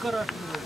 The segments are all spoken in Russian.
хорошо.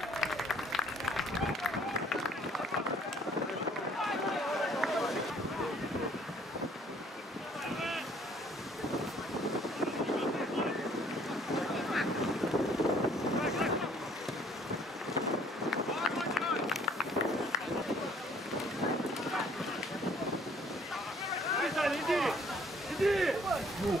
Ух,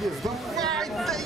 лес, давай, дай!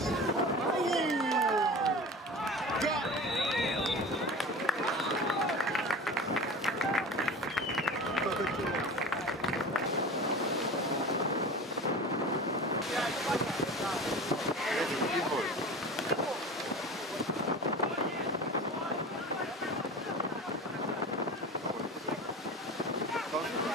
Да!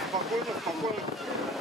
Спокойно, спокойно.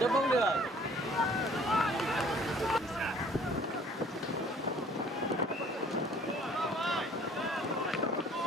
Добавляй.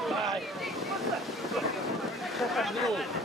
Давай! Давай!